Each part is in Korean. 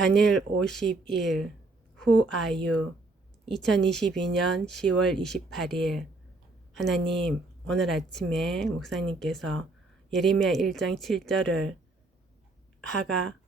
다니엘 51 Who are you? 2022년 10월 28일 하나님 오늘 아침에 목사님께서 예레미야 1장 7절을 하가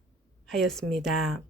하였습니다.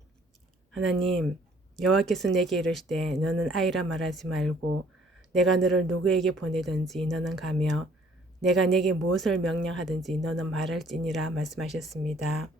하나님 여호와께서 내게 이르시되 너는 아이라 말하지 말고 내가 너를 누구에게 보내든지 너는 가며 내가 내게 무엇을 명령하든지 너는 말할지니라 말씀하셨습니다.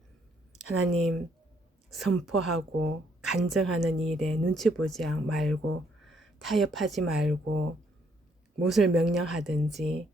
하나님 선포하고 간증하는 일에 눈치 보지 말고 타협하지 말고 무엇을 명령하든지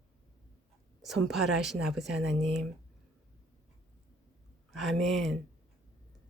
선포하라 하신 아버지 하나님. 아멘.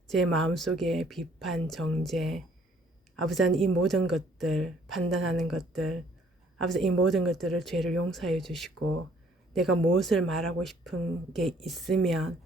제 마음속에 비판 정죄 아버지 하나님 이 모든 것들 판단하는 것들 아버지 이 모든 것들을 죄를 용서해 주시고 내가 무엇을 말하고 싶은 게 있으면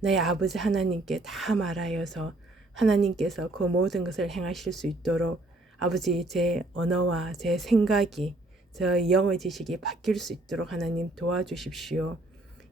나의 아버지 하나님께 다 말하여서 하나님께서 그 모든 것을 행하실 수 있도록 아버지 제 언어와 제 생각이 저 영의 지식이 바뀔 수 있도록 하나님 도와주십시오.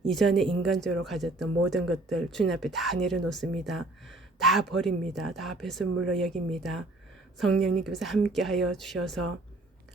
이전에 인간적으로 가졌던 모든 것들 주님 앞에 다 내려놓습니다. 다 버립니다. 다 배설물로 여깁니다. 성령님께서 함께하여 주셔서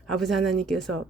아버지 하나님께서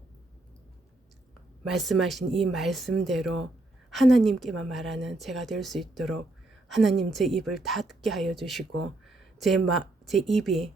말씀하신 이 말씀대로 하나님께만 말하는 제가 될 수 있도록 하나님 제 입을 닫게 하여 주시고 제, 마, 제 입이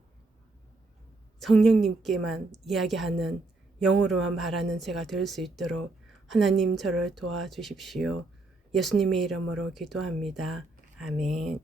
성령님께만 이야기하는 영어로만 말하는 제가 될 수 있도록 하나님 저를 도와주십시오. 예수님의 이름으로 기도합니다. 아멘.